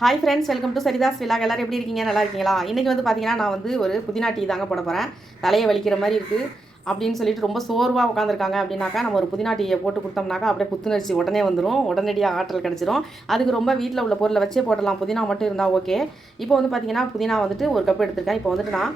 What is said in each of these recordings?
Hi friends welcome to Saritha's Vizha எல்லோரும் எப்படி இருக்கீங்க? நல்லா இருக்கீங்களா? இன்றைக்கி வந்து பார்த்தீங்கன்னா நான் வந்து ஒரு புதினா டீ தாங்க போட போகிறேன் தலையை வலிக்கிற மாதிரி இருக்குது அப்படின்னு சொல்லிட்டு ரொம்ப சோர்வாக உட்காந்துருக்காங்க அப்படின்னாக்கா நம்ம ஒரு புதினா டீயை போட்டு கொடுத்தோம்னாக்கா அப்படியே புத்துணர்ச்சி உடனே வந்துடும் உடனடியாக ஆற்றல் கிடச்சிரும். அதுக்கு ரொம்ப வீட்டில் உள்ள பொருளை வச்சே போடலாம். புதினா மட்டும் இருந்தால் ஓகே இப்போ வந்து பார்த்தீங்கன்னா புதினா வந்துட்டு ஒரு கப் எடுத்திருக்கேன். இப்போ வந்துட்டு நான்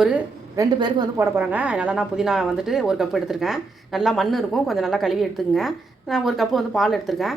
ஒரு ரெண்டு பேருக்கு வந்து போட போகிறாங்க அதனால் நான் புதினா வந்துட்டு ஒரு கப் எடுத்திருக்கேன். நல்லா மண் இருக்கும். கொஞ்சம் நல்லா கழுவி எடுத்துக்கங்க. நான் ஒரு கப்பு வந்து பால் எடுத்திருக்கேன்.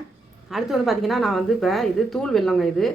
அடுத்து வந்து பார்த்திங்கன்னா நான் வந்து இப்போ இது தூள் வெல்லங்க இது.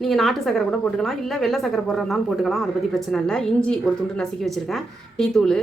நீங்கள் நாட்டு சக்கரை கூட போட்டுக்கலாம் இல்லை வெள்ளை சக்கரை போடுறதாலும் போட்டுக்கலாம் அதை பற்றி பிரச்சனை இல்லை. இஞ்சி ஒரு துண்டு நசுக்கி வச்சுருக்கேன். டீ தூள்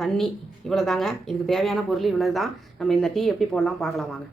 தண்ணி இவ்வளோ தாங்க இதுக்கு தேவையான பொருள் இவ்வளோ தான் நம்ம இந்த டீ எப்படி போடலாம் பார்க்கலாம் வாங்க.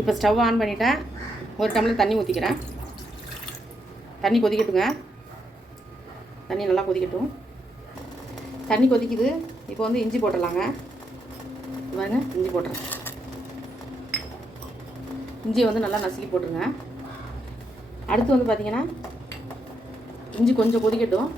இப்போ ஸ்டவ் ஆன் பண்ணிட்டேன். ஒரு டம்ளர் தண்ணி ஊற்றிக்கிறேன் தண்ணி கொதிக்கட்டுங்க. தண்ணி நல்லா கொதிக்கட்டும். தண்ணி கொதிக்குது. இப்போ வந்து இஞ்சி போட்டுடலாங்க. இது பாருங்க இஞ்சி போட்டுறேன். இஞ்சியை வந்து நல்லா நசுக்கி போட்டுருங்க. அடுத்து வந்து பார்த்தீங்கன்னா இஞ்சி கொஞ்சம் கொதிக்கட்டும்.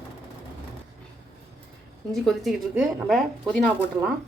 இஞ்சி கொதிச்சிக்கிட்டு இருக்கு. நம்ம புதினா போட்டுடலாம்.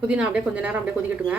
புதினா அப்படியே கொஞ்சம் நேரம் அப்படியே கொதிக்கட்டுங்க.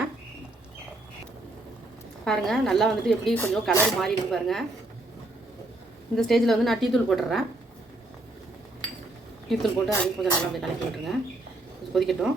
பாருங்கள் நல்லா வந்துட்டு எப்படி கொஞ்சம் கலர் மாறிடுது பாருங்கள் இந்த ஸ்டேஜில் வந்து நான் டீ தூள் போட்டுறேன். டீத்தூள் போட்டு அதையும் கொஞ்சம் நல்லா அப்படியே கலக்கி விட்டுருங்க. கொஞ்சம் கொதிக்கட்டும்.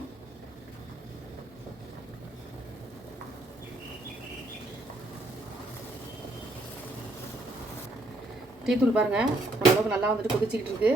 டீத்தூள் பாருங்கள் ஓரளவுக்கு நல்லா வந்துட்டு கொதிச்சிக்கிட்டு இருக்கு.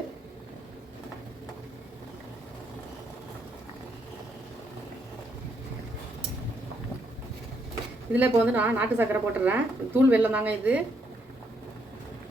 இதில் இப்போ வந்து நான் நாட்டு சர்க்கரை போட்டுடுறேன் தூள் வெள்ளம் தாங்க இது.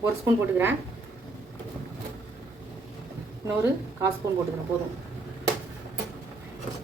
ஒரு ஸ்பூன் போட்டுக்கிறேன். இன்னொரு கால் ஸ்பூன் போட்டுக்கிறோம் போதும்.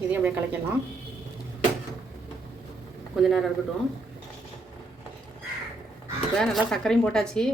இதையும் அப்படியே கலக்கிடலாம். கொஞ்ச நேரம் இருக்கட்டும். இப்போ நல்லா சர்க்கரையும் போட்டாச்சு.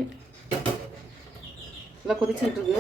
நல்லா கொதிச்சுட்ருக்கு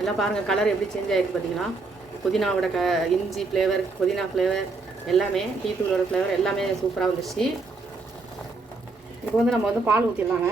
எல்லாம் பாருங்கள் கலர் எப்படி சேஞ்ச் ஆகிருக்கு பார்த்தீங்களா புதினாவோட க இஞ்சி ஃப்ளேவர் புதினா ஃப்ளேவர் எல்லாமே டீ தூளோட ஃப்ளேவர் எல்லாமே சூப்பராக வந்துருச்சு. இப்போ வந்து நம்ம வந்து பால் ஊற்றிடலாங்க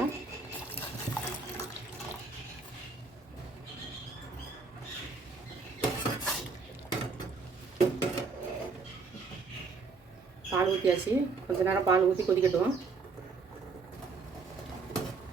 பால் ஊற்றியாச்சு கொஞ்ச நேரம் பால் ஊற்றி கொதிக்கட்டும்.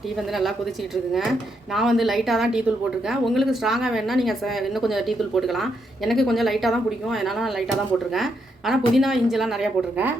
டீ வந்து நல்லா கொதிச்சிக்கிட்டு இருக்குங்க. நான் வந்து லைட்டாக தான் டீ தூள் போட்டிருக்கேன். உங்களுக்கு ஸ்ட்ராங்காக வேணுன்னா நீங்கள் ச இன்னும் கொஞ்சம் டீ தூள் போட்டுக்கலாம். எனக்கு கொஞ்சம் லைட்டாக தான் பிடிக்கும். அதனால் நான் லைட்டாக தான் போட்டிருக்கேன். ஆனால் புதினா இஞ்சிலாம் நிறையா போட்டிருக்கேன்.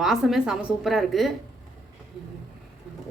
வாசமே செம சூப்பராக இருக்குது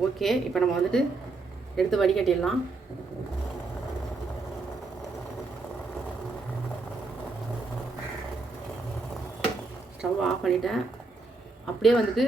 ஓகே இப்போ நம்ம வந்துட்டு எடுத்து வடிகட்டிடலாம். ஸ்டவ் ஆஃப் பண்ணிட்டேன். அப்படியே வந்துட்டு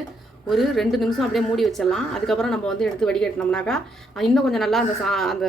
ஒரு ரெண்டு நிமிஷம் அப்படியே மூடி வச்சிடலாம். அதுக்கப்புறம் நம்ம வந்து எடுத்து வடிகட்டினோம்னாக்கா இன்னும் கொஞ்சம் நல்லா அந்த சா அந்த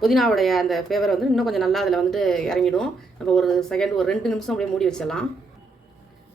புதினாவுடைய அந்த ஃப்ளேவர் வந்து இன்னும் கொஞ்சம் நல்லா அதில் வந்துட்டு இறங்கிடும். நம்ம ஒரு செகண்ட் ஒரு ரெண்டு நிமிஷம் அப்படியே மூடி வச்சிடலாம்.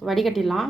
வடிகட்டிடலாம்.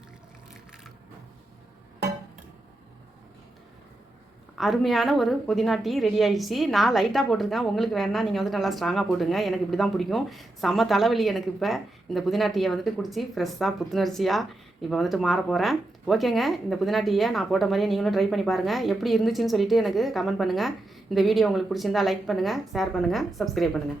அருமையான ஒரு புதினா டீ ரெடி ஆயிடுச்சு. நான் லைட்டாக போட்டிருக்கேன். உங்களுக்கு வேணால் நீங்கள் வந்து நல்லா ஸ்ட்ராங்காக போட்டுங்க. எனக்கு இப்படி தான் பிடிக்கும். செம்ம தலைவலி எனக்கு இப்போ. இந்த புதினா டீயை வந்துட்டு குடிச்சு ஃப்ரெஷ்ஷாக புத்துணர்ச்சியாக இப்போ வந்துட்டு மாற போகிறேன் ஓகேங்க இந்த புதினா டீயை நான் போட்ட மாதிரியே நீங்களும் ட்ரை பண்ணி பாருங்கள் எப்படி இருந்துச்சுன்னு சொல்லிட்டு எனக்கு கமெண்ட் பண்ணுங்கள் இந்த வீடியோ உங்களுக்கு பிடிச்சிருந்தா லைக் பண்ணுங்கள் ஷேர் பண்ணுங்கள் சப்ஸ்கிரைப் பண்ணுங்கள்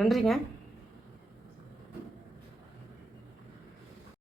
நன்றிங்க.